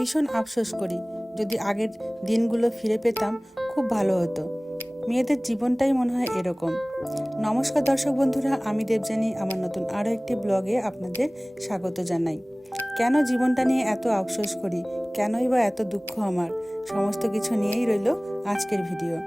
ভীষণ আফসোস করি। যদি আগের দিনগুলো ফিরে পেতাম, খুব ভালো হতো। মেয়েদের জীবনটাই মনে হয় এরকম। নমস্কার দর্শক বন্ধুরা, আমি দেবজানি আমার নতুন আরও একটি ব্লগে আপনাদের স্বাগত জানাই। কেন জীবনটা নিয়ে এত আফসোস করি? কেনই বা এত দুঃখ আমার? সমস্ত কিছু নিয়েই রইল আজকের ভিডিও।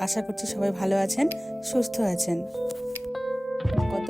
আশা করছি সবাই ভালো আছেন, সুস্থ আছেন।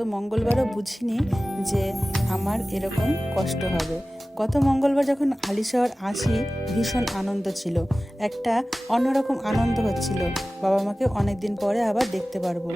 মঙ্গলবারও বুঝিনি যে আমার এরকম কষ্ট হবে। গত মঙ্গলবার যখন হালিশহর আসি ভীষণ আনন্দ ছিল। একটা অন্যরকম আনন্দ হচ্ছিল। বাবা মাকে অনেকদিন পরে আবার দেখতে পারব।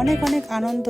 অনেক অনেক আনন্দ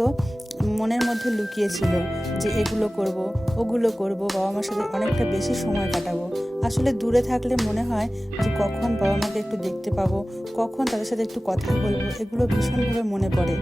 মনের মধ্যে লুকিয়েছিল যে এগুলো করব, ওগুলো করব, বাবা মার সাথে অনেকটা বেশি সময় কাটাবো। আসলে দূরে থাকলে মনে হয় যে কখন বাবা মাকে একটু দেখতে পাবো, কখন তাদের সাথে একটু কথা বলব, এগুলো ভীষণভাবে মনে পড়ে।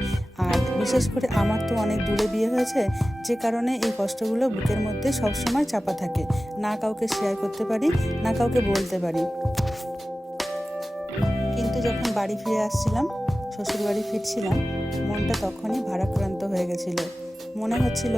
আর বিশেষ করে আমার তো অনেক দূরে বিয়ে হয়েছে, যে কারণে এই কষ্টগুলো বুকের মধ্যে সবসময় চাপা থাকে। না কাউকে শেয়ার করতে পারি, না কাউকে বলতে পারি। কিন্তু যখন বাড়ি ফিরে আসছিলাম শ্বশুর বাড়ি ফিরছিলাম, মনটা তখনই ভারাক্রান্ত হয়ে গেছিল। মনে হচ্ছিল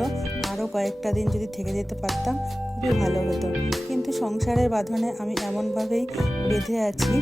আরও কয়েকটা দিন যদি থেকে যেতে পারতাম, খুবই ভালো হতো। কিন্তু সংসারের বাঁধনে আমি এমনভাবেই বেঁধে আছি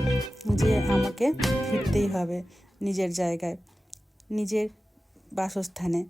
যে আমাকে ফিরতেই হবে নিজের জায়গায়, নিজের বাসস্থানে।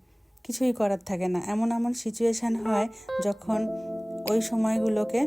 কিছুই করার থাকে না। এমন এমন সিচুয়েশান হয় যখন ওই সময়গুলোকে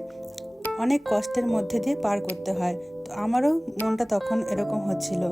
অনেক কষ্টের মধ্যে দিয়ে পার করতে হয়। তো আমারও মনটা তখন এরকম হচ্ছিল।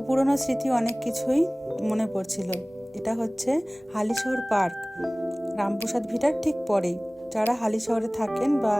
তো পুরনো স্মৃতি অনেক কিছুই মনে পড়ছিল। এটা হচ্ছে হালিশহর পার্ক। রামপ্রসাদ ভিটার ঠিক পরেই। যারা হালিশহরে থাকেন বা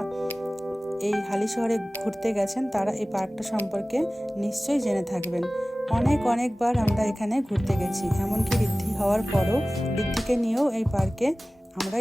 এই হালিশহরে ঘুরতে গেছেন, তারা এই পার্কটা সম্পর্কে নিশ্চয়ই জেনে থাকবেন। অনেক, অনেকবার আমরা এখানে ঘুরতে গেছি। এমনকি বৃদ্ধি হওয়ার পরও বৃদ্ধিকে নিয়েও এই পার্কে আমরা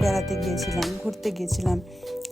বেড়াতে গিয়েছিলাম, ঘুরতে গিয়েছিলাম।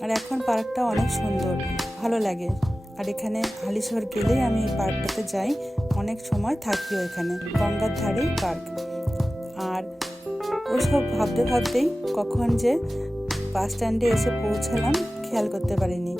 আর এখন পার্কটা অনেক সুন্দর, ভালো লাগে। আর এখানে হালিশহর গেলেই আমি এই পার্কটাতে যাই। অনেক সময় থাকি ওইখানে গঙ্গার ধারেই পার্ক। আর ওসব ভাবতে ভাবতেই কখন যে বাস স্ট্যান্ডে এসে পৌঁছালাম, খেয়াল করতে পারিনি।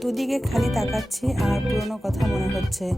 দুদিকে খালি তাকাচ্ছি আর পুরনো কথা মনে হচ্ছে।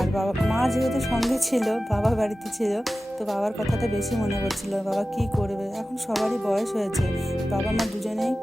আর বাবা, মা যেহেতু সঙ্গে ছিল, বাবা বাড়িতে ছিল, তো বাবার কথাটা বেশি মনে পড়ছিল, বাবা কি করবে? এখন সবারই বয়স হয়েছে। বাবা মা দুজনেই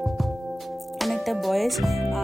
অনেকটা বয়স,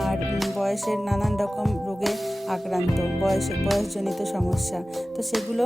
আর বয়সের নানান রকম রোগে আক্রান্ত, বয়স, বয়সজনিত সমস্যা। তো সেগুলো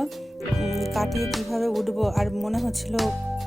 কাটিয়ে কীভাবে উঠব আর মনে হচ্ছিল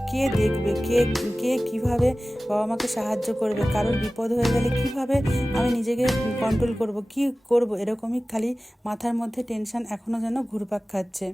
কে দেখবে, কে কে কীভাবে বাবা মাকে সাহায্য করবে, কারোর বিপদ হয়ে গেলে কীভাবে আমি নিজেকে কন্ট্রোল করব, কি করব, এরকমই খালি মাথার মধ্যে টেনশান এখনও যেন ঘুরপাক খাচ্ছে।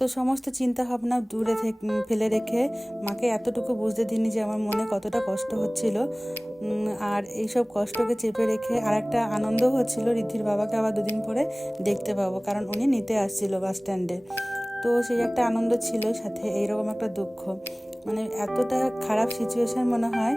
তো সমস্ত চিন্তা ভাবনা দূরে ফেলে রেখে মাকে এতটুকু বুঝতে দিইনি যে আমার মনে কতটা কষ্ট হচ্ছিল। আর এইসব কষ্টকে চেপে রেখে আর একটা আনন্দ হচ্ছিল রিদ্ধির বাবাকে আবার দুদিন পরে দেখতে পাবো, কারণ উনি নিতে আসছিল বাস স্ট্যান্ডে। তো সেই একটা আনন্দ ছিল, সাথে এইরকম একটা দুঃখ। মানে এতটা খারাপ সিচুয়েশান মনে হয়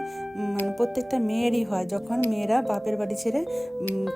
মানে প্রত্যেকটা মেয়েরই হয়, যখন মেয়েরা বাপের বাড়ি ছেড়ে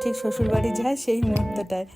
ঠিক শ্বশুর বাড়ি যায় সেই মুহূর্তটায়।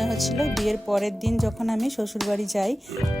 মনে হচ্ছিল বিয়ের পরের দিন যখন আমি শ্বশুরবাড়ি যাই,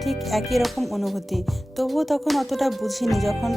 ঠিক একই রকম অনুভূতি। তবুও তখন অতটা বুঝিনি, যখন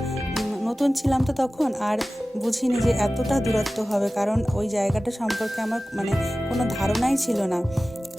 নতুন ছিলাম তো তখন, আর বুঝিনি যে এতটা দূরত্ব হবে, কারণ ওই জায়গাটা সম্পর্কে আমার মানে কোনো ধারণাই ছিল না।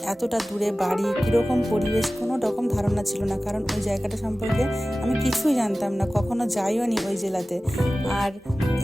এতটা দূরে বাড়ি, কীরকম পরিবেশ, কোনো রকম ধারণা ছিল না। কারণ ওই জায়গাটা সম্পর্কে আমি কিছুই জানতাম না, কখনো যাইও নি ওই জেলাতে। আর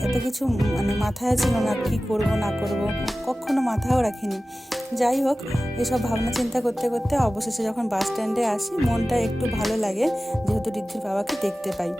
এত কিছু মানে মাথায় ছিল না, কি করব, না করব, কখনো মাথাও রাখিনি। যাই হোক, এসব ভাবনা চিন্তা করতে করতে অবশেষে যখন বাস স্ট্যান্ডে আসি, মনটা একটু ভালো লাগে, যেহেতু ঋদ্ধির বাবাকে দেখতে পাই।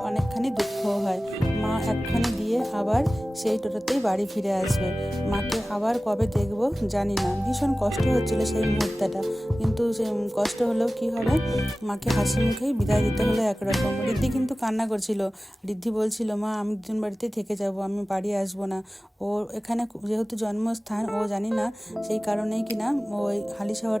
অনেকখানি দুঃখও হয়। মা একখানি দিয়ে আবার সেই টোটোতেই বাড়ি ফিরে আসবে। মাকে আবার কবে দেখব জানি না। ভীষণ কষ্ট হচ্ছিল সেই মুহূর্তটা। কিন্তু সে কষ্ট হলেও কি হবে? মাকে হাসি মুখেই বিদায় দিতে হলো একরকম। রিদ্ধি কিন্তু কান্না করছিল। রিদ্ধি বলছিল, মা, আমি দুজন বাড়িতেই থেকে যাব, আমি বাড়ি আসব না। ও এখানে যেহেতু জন্মস্থান, ও জানি না সেই কারণেই কিনা ওই হালি শহর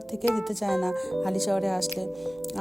থেকে যেতে চায় না হালি শহরে আসলে।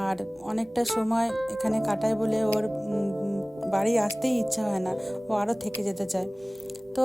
আর অনেকটা সময় এখানে কাটায় বলে ওর বাড়ি আসতেই ইচ্ছা হয় না, ও আরও থেকে যেতে চায়। তো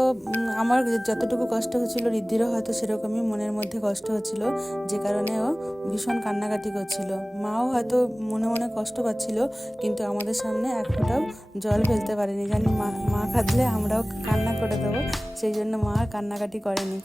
আমার যতটুকু কষ্ট হচ্ছিল রিদ্ধিরও হয়তো সেরকমই মনের মধ্যে কষ্ট হচ্ছিল, যে কারণে ও ভীষণ কান্নাকাটি করছিল। মাও হয়তো মনে মনে কষ্ট পাচ্ছিল, কিন্তু আমাদের সামনে এক ফোঁটাও জল ফেলতে পারেনি। জানি মা মা কাঁদলে আমরাও কান্না করে দেবো, সেই জন্য মা আর কান্নাকাটি করেনি।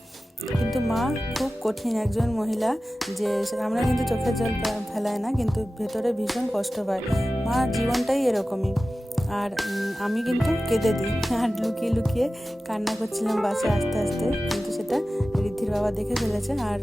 কিন্তু মা খুব কঠিন একজন মহিলা, যে আমরা কিন্তু চোখের জল ফেলায় না, কিন্তু ভেতরে ভীষণ কষ্ট পায়। মা জীবনটাই এরকমই। আর আমি কিন্তু কেঁদে দিই। আর লুকিয়ে লুকিয়ে কান্না করছিলাম বাসে আস্তে আস্তে, কিন্তু সেটা ঋদ্ধির বাবা দেখে ফেলেছে আর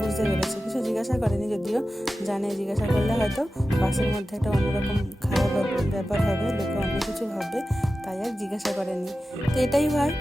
বুঝতে পেরেছে। কিছু জিজ্ঞাসা করেনি যদিও, জানে জিজ্ঞাসা করলে হয়তো বাসের মধ্যে একটা অন্যরকম খারাপ ব্যাপার হবে, লোকে অন্য কিছু ভাববে, তাই আর জিজ্ঞাসা করেনি। তো এটাই হয়,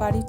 বাড়ি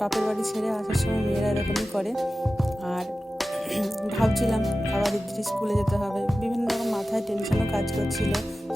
বাপের বাড়ি ছেড়ে আসার সময় মেয়েরা এরকমই করে। আর ভাবছিলাম আবার ইদ্রি স্কুলে যেতে হবে। বিভিন্ন রকম মাথায় টেনশনও কাজ করছিল।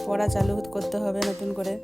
পড়া চালু করতে হবে নতুন করে।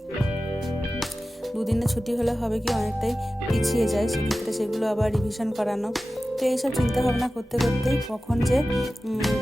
দুদিনে ছুটি হলে হবে কি অনেকটাই পিছিয়ে যায়। সেক্ষেত্রে সেগুলো আবার রিভিশন করানো। তো এইসব চিন্তাভাবনা করতে করতেই কখন যে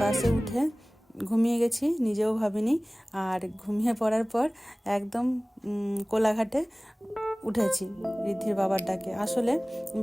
বাসে উঠে ঘুমিয়ে গেছি, নিজেও ভাবিনি। আর ঘুমিয়ে পড়ার পর একদম কোলাঘাটে উঠেছি ঋদ্ধির বাবার ডাকে। আসলে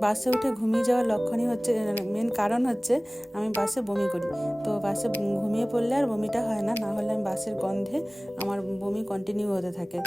বাসে উঠে ঘুমিয়ে যাওয়ার লক্ষণই হচ্ছে মেন কারণ হচ্ছে আমি বাসে বমি করি। তো বাসে ঘুমিয়ে পড়লে আর বমিটা হয় না না হলে আমি বাসের গন্ধে আমার বমি কন্টিনিউ হতে থাকে।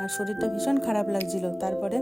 আর শরীরটা ভীষণ খারাপ লাগছিল। তারপরে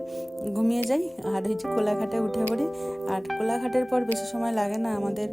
ঘুমিয়ে যাই, আর ওই যে কোলাঘাটে উঠে পড়ি। আর কোলাঘাটের পর বেশি সময় লাগে না আমাদের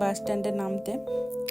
বাস স্ট্যান্ডে নামতে।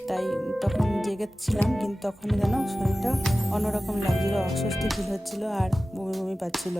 তাই তখন জেগেছিলাম, কিন্তু তখন যেন শরীরটা অন্যরকম লাগছিল, অস্বস্তি ফিল হচ্ছিল আর বমি বমি পাচ্ছিল।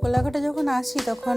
কোলাঘাটে যখন আসি তখন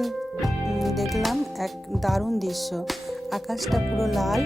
দেখলাম এক দারুণ দৃশ্য। আকাশটা পুরো লাল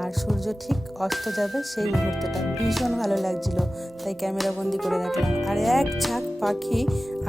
আর সূর্য ঠিক অস্ত যাবে সেই মুহূর্তটা। ভীষণ ভালো লাগছিল, তাই ক্যামেরা বন্দি করে রাখলাম। আর এক ঝাঁক পাখি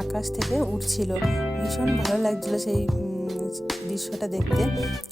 আকাশ থেকে উঠছিল। ভীষণ ভালো লাগছিল সেই দৃশ্যটা দেখতে।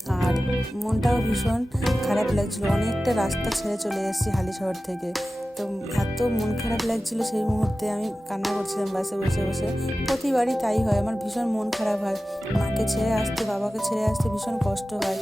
আর মনটাও ভীষণ খারাপ লাগছিল। অনেকটা রাস্তা ছেড়ে চলে এসেছি হালি শহর থেকে। তো এত মন খারাপ লাগছিল সেই মুহূর্তে আমি কান্না করছিলাম বাসে বসে বসে। প্রতিবারই তাই হয়। আমার ভীষণ মন খারাপ হয়। মাকে ছেড়ে আসতে, বাবাকে ছেড়ে আসতে ভীষণ কষ্ট হয়।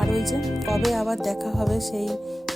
আর ওই যে কবে আবার দেখা হবে সেই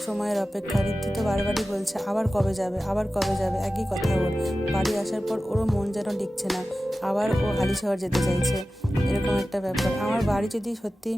সময়ের অপেক্ষা। ঋদ্ধি তো বারবারই বলছে, আবার কবে যাবে? আবার কবে যাবে? একই কথা ওর। বাড়ি আসার পর ওরও মন যেন লিখছে না। আবার ও হালিশহর যেতে চাইছে। এরকম একটা ব্যাপার। আমার বাড়ি যদি সত্যি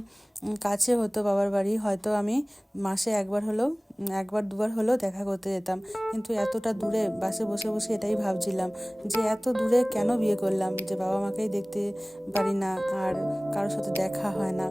কাছে হতো বাবার বাড়ি, হয়তো আমি মাসে একবার হলেও একবার দুবার হলেও দেখা করতে যেতাম। কিন্তু এতটা দূরে বাসে বসে বসে এটাই ভাবছিলাম যে, এত দূরে কেন বিয়ে করলাম? যে বাবা মাকেই দেখতে পারি না আর কারোর সাথে দেখা হয় না।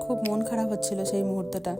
খুব মন খারাপ হচ্ছিল সেই মুহূর্তটা।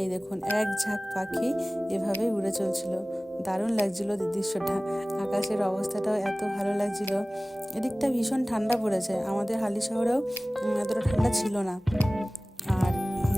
এই দেখুন, এক ঝাঁক পাখি এভাবেই উড়ে চলছিল। দারুণ লাগছিল দৃশ্যটা। আকাশের অবস্থাটাও এত ভালো লাগছিল। এদিকটা ভীষণ ঠান্ডা পড়েছে। আমাদের হালি শহরেও এতটা ঠান্ডা ছিল না। আর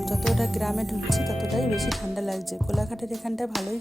যতটা গ্রামে ঢুকছি, ততটাই বেশি ঠান্ডা লাগছে। কোলাঘাটের এখানটা ভালোই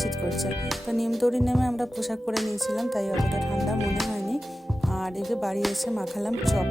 শীত করছে। তো নিমতৌড়ি নেমে আমরা পোশাক পরে নিয়েছিলাম, তাই অতটা ঠান্ডা মনে হয়নি। আর যে বাড়ি এসে মাখালাম চপ।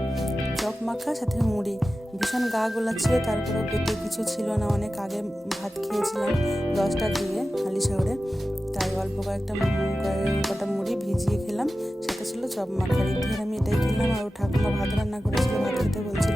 চপ মাখা সাথে মুড়ি। ভীষণ গা গোলাচ্ছিল তারপরেও পেটে কিছু ছিল না। অনেক আগে ভাত খেয়েছিলাম দশটার দিকে হালি শহরে। তাই অল্প কয়েকটা কটা মুড়ি ভিজিয়ে খেলাম। সাথে ছিল চপ মাখা রিদ্ধির আমি এটাই খেলাম। আর ঠাকুমা ভাত রান্না করেছিল ভাত খেতে বলছিল।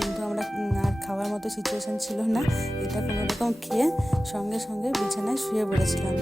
কিন্তু আমরা আর খাওয়ার মতো সিচুয়েশন ছিল না। এটা কোনো রকম খেয়ে সঙ্গে সঙ্গে বিছানায় শুয়ে পড়েছিলাম।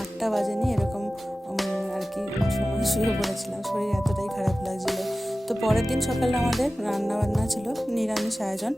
আটটা বাজেনি এরকম উম, আর কি সময় শুয়ে পড়েছিলাম, শরীর এতটাই খারাপ লাগছিল। তো পরের দিন সকালে আমাদের রান্না বান্না ছিল নিরামিষ আয়োজন।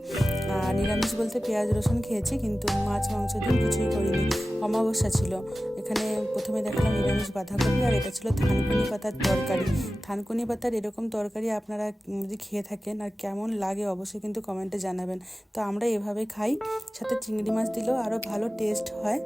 আর নিরামিষ বলতে পেঁয়াজ, রসুন খেয়েছি, কিন্তু মাছ, মাংস দিন কিছুই করিনি। অমাবস্যা ছিল। এখানে প্রথমে দেখলাম নিরামিষ বাঁধাকপি, আর এটা ছিল থানকুনি পাতার তরকারি। থানকুনি পাতার এরকম তরকারি আপনারা যদি খেয়ে থাকেন আর কেমন লাগে অবশ্যই কিন্তু কমেন্টে জানাবেন। তো আমরা এভাবে খাই, সাথে চিংড়ি মাছ দিলেও আরও ভালো টেস্ট হয়।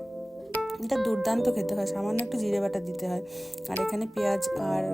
এটা দুর্দান্ত খেতে হয়। সামান্য একটু জিরে বাটা দিতে হয়। আর এখানে পেঁয়াজ আর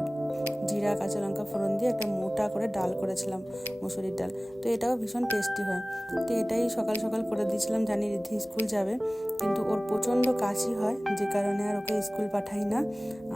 জিরা, কাঁচা লঙ্কা ফোড়ন দিয়ে একটা মোটা করে ডাল করেছিলাম, মুসুরির ডাল। তো এটাও ভীষণ টেস্টি হয়। তো এটাই সকাল সকাল করে দিয়েছিলাম। জানি রিদ্ধি স্কুল যাবে, কিন্তু ওর প্রচণ্ড কাশি হয়, যে কারণে আর ওকে স্কুল পাঠাই না।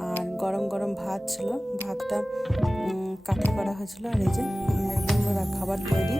আর গরম গরম ভাত ছিল, ভাতটা কাঠে করা হয়েছিল। আর এই যে একদম খাবার তৈরি,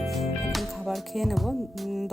এখন খাবার খেয়ে নেব।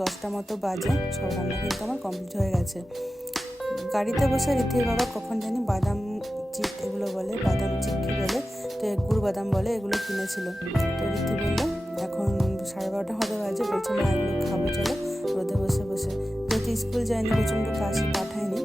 দশটা মতো বাজে সব রান্না কিন্তু আমার কমপ্লিট হয়ে গেছে। গাড়িতে বসে ঋদ্ধির বাবা কখন জানি বাদাম চিট এগুলো বলে, বাদাম চিক্কি বলে, তো গুড় বাদাম বলে, এগুলো কিনেছিল। তো ঋদ্ধি বলল, এখন সাড়ে বারোটা মতো বাজে, বলছে, মা, এগুলো খাব, চলো। রোদে বসে বসে যেহেতু স্কুল যায়নি, প্রচণ্ড কাশি পাঠায়নি।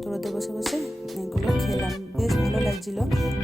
তো রোদে বসে বসে এগুলো খেলাম, বেশ ভালো লাগছিল।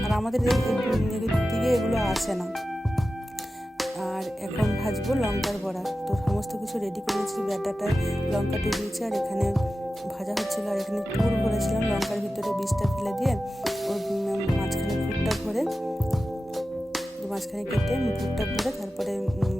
আর আমাদের দিকে এগুলো আসে না। আর এখন ভাজবো লঙ্কার বড়া। তো সমস্ত কিছু রেডি করেছি, ব্যাটাটায় লঙ্কা ডুবিয়েছি, আর এখানে ভাজা হচ্ছিল আর এখানে পুর ভরেছিলাম, লঙ্কার ভিতরে বীজটা ফেলে দিয়ে ও মাঝখানে পুরটা ভরে, মাঝখানে কেটে পুরটা ভরে তারপরে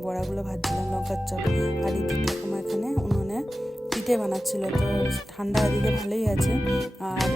বড়াগুলো ভাজছিলাম, লঙ্কার চপ আর ইতি ঠাকুমা এখানে উনুনে পিঠে বানাচ্ছিল। তো ঠান্ডা এদিকে ভালোই আছে। আর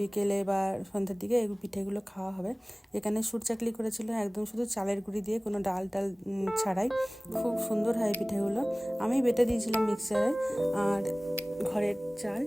বিকেলে বা সন্ধ্যার দিকে এই পিঠেগুলো খাওয়া হবে। এখানে সুর চাকলি করেছিল একদম শুধু চালের গুঁড়ি দিয়ে কোনো ডাল টাল ছাড়াই। খুব সুন্দর হয় পিঠেগুলো। আমি বেটে দিয়েছিলাম মিক্সারে আর ঘরের চাল।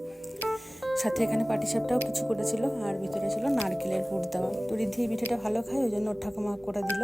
সাথে এখানে পাটিসাপটাও কিছু করেছিল আর ভিতরে ছিল নারকেলের পুর দেওয়া। তো রিদ্ধি পিঠেটা ভালো খায়, ওই জন্য ওর ঠাকুমা করে দিল।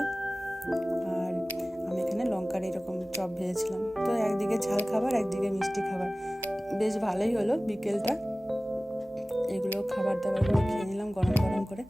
আর আমি এখানে লঙ্কার এরকম চপ ভেজেছিলাম। তো একদিকে ঝাল খাবার, একদিকে মিষ্টি খাবার। বেশ ভালোই হলো বিকেলটা। এগুলো খাবার দাবারগুলো খেয়ে নিলাম গরম গরম করে।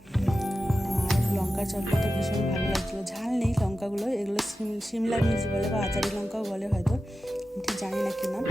আর লঙ্কা চপটা তো ভীষণ ভালো লাগছিল। ঝাল নেই লঙ্কাগুলো, এগুলো সিম- সিমলা মির্চ বলে বা আচারি লঙ্কাও বলে হয়তো ঠিক জানি না কি নাম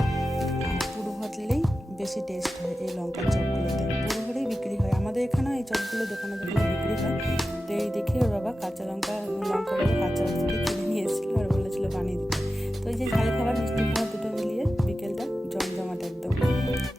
পুরো হটলেই বেশি টেস্ট হয় এই লঙ্কার চপগুলোতে পুরো হলেই বিক্রি হয়। আমাদের এখানেও এই চপগুলো দোকানে দোকানে বিক্রি হয়। তো এই দেখে ওর বাবা কাঁচা লঙ্কা, লঙ্কাগুলো কাঁচা থেকে কিনে নিয়ে এসেছিল আর বলেছিল বানিয়ে দিতে। তো এই যে ঝাল খাবার মিষ্টি খাবার দুটো মিলিয়ে বিকেলটা জমজমাট একদম।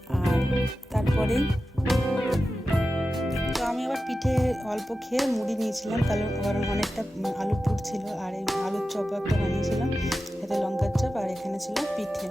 আর তারপরেই পিঠে অল্প খেয়ে মুড়ি নিয়েছিলাম, কারণ কারণ অনেকটা আলু পুর ছিল আর এই আলুর চপ একটা বানিয়েছিলাম, এতে লঙ্কার চপ আর এখানে ছিল পিঠে।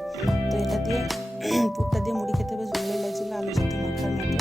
তো এটা দিয়ে পুরটা দিয়ে মুড়ি খেতে বেশ ভালোই লাগছিল, আলুর সাথে মাখার মতো।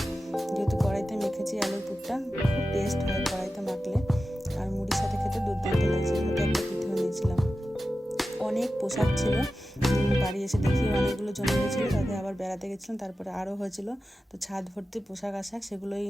যেহেতু কড়াইতে মেখেছি আলুর পুরটা, খুব টেস্ট হয় কড়াইতে মাখলে। অনেক পোশাক ছিল। বাড়ি এসে দেখি অনেকগুলো জমে গেছিল তাতে আবার বেড়াতে গেছিলাম, তারপরে আরও হয়েছিল। তো ছাদ ভর্তি পোশাক আশাক সেগুলোই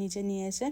নিচে নিয়ে এসে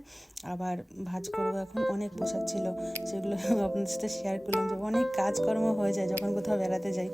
আবার ভাজ করব। এখন অনেক পোশাক ছিল, সেগুলো আপনাদের সাথে শেয়ার করলাম যে অনেক কাজকর্ম হয়ে যায় যখন কোথাও বেড়াতে যাই।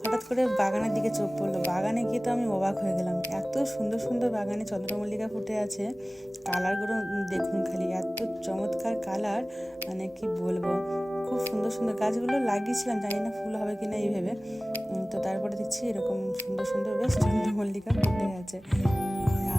হঠাৎ করে বাগানের দিকে চোখ পড়ল। বাগানে গিয়ে তো আমি অবাক হয়ে গেলাম। এত সুন্দর সুন্দর বাগানে চন্দ্রমল্লিকা ফুটে আছে। কালারগুলো দেখুন খালি, এত চমৎকার কালার মানে কি বলব? খুব সুন্দর সুন্দর গাছগুলো লাগিয়েছিলাম, জানি না ফুল হবে কিনা এই ভেবে। তো তারপরে দেখছি এরকম সুন্দর সুন্দর বেশ চন্দ্রমল্লিকা ফুটে আছে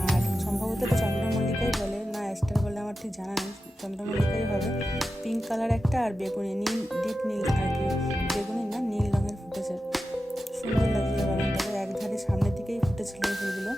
আর সম্ভবত এটা চন্দ্রমল্লিকাই বলে, না স্টার বলে আমার ঠিক জানা নেই। চন্দ্রমল্লিকাই হবে। পিঙ্ক কালার একটা আর বেগুনি, নীল, ডিপ নীল আর কি। বেগুনি না, নীল রঙের ফুটেছে। সুন্দর লাগছিল বাগানটাতে এক ধারে সামনের দিকেই ফুটেছিল ফুলগুলো।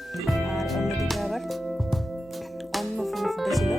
আর অন্যদিকে আবার অন্য ফুল ফুটেছিল।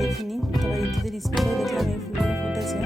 দেখিনি, তবে ঋতুদের স্কুলেও দেখলাম এই ফুলগুলো ফুটেছে।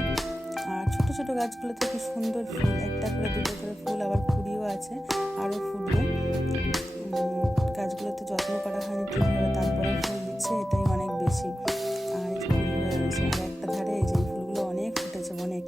আর ছোটো ছোটো গাছগুলোতে কি সুন্দর ফুল, একটা করে, দুটো করে ফুল আবার কুড়িও আছে, আরও ফুটবে। গাছগুলোতে যত্ন করা হয়নি ঠিকভাবে তারপরে ফুল দিচ্ছে, এটাই অনেক বেশি। আর আর একটা ধারে এই যে ফুলগুলো অনেক ফুটেছে, অনেক।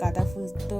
গাঁদা ফুল তো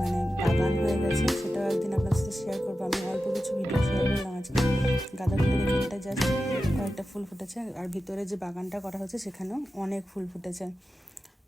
মানে বাগান হয়ে গেছে, সেটাও একদিন আপনার সাথে শেয়ার করব। আমি অল্প কিছু ভিডিও শেয়ার করলাম আজকে। গাঁদা ফুলের এখানটা জাস্ট কয়েকটা ফুল ফুটেছে। আর ভিতরে যে বাগানটা করা হয়েছে সেখানেও অনেক ফুল ফুটেছে।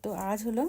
তো আজ হলো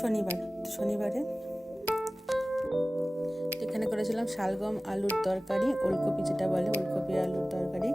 শনিবার। শনিবারে এখানে করেছিলাম শালগম আলুর তরকারি, ওলকপি যেটা বলে ওলকপি আলুর তরকারি।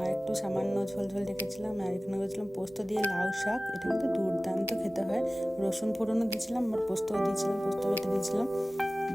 আর একটু সামান্য ঝোল ঝোল রেখেছিলাম। আর এখানে করেছিলাম পোস্ত দিয়ে লাউ শাক। এটা কিন্তু দুর্দান্ত খেতে হয়। রসুন ফোড়নও দিয়েছিলাম আর পোস্তও দিয়েছিলাম পোস্ত বেটে দিয়েছিলাম।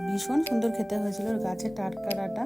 ভীষণ সুন্দর খেতে হয়েছিল। গাছের টাটকা ডাটা।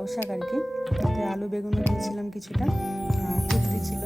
লাউ শাক আর কি। তাতে আলু বেগুনও দিয়েছিলাম কিছুটা, আর ছিল,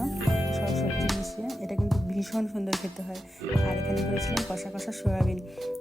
সব সবজি মিশিয়ে। এটা কিন্তু ভীষণ সুন্দর খেতে হয়। আর এখানে করেছিলাম কষা কষা সয়াবিন।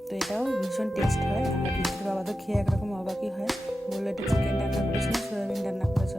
তো এটাও ভীষণ টেস্ট হয়। আর বৃদ্ধির বাবা তো খেয়ে একরকম অবাকই হয়। বলল, এটা চিকেন রান্না করেছ সয়াবিন রান্না করেছ?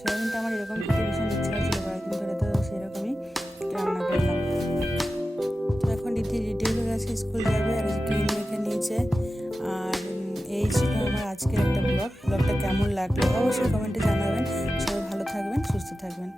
সয়াবিনটা আমার এরকম খেতে ভীষণ ইচ্ছা হয়েছিল কয়েকদিন ধরে, তো সেরকমই রান্না করলাম। তো এখন দিদি রেডি হয়ে গেছে, স্কুল যাবে, আর ক্রিম মেখে নিয়েছে। আর এই ছিল আমার আজকের একটা ব্লগ ব্লগটা কেমন লাগল অবশ্যই কমেন্টে জানাবেন। সবাই ভালো থাকবেন, সুস্থ থাকবেন।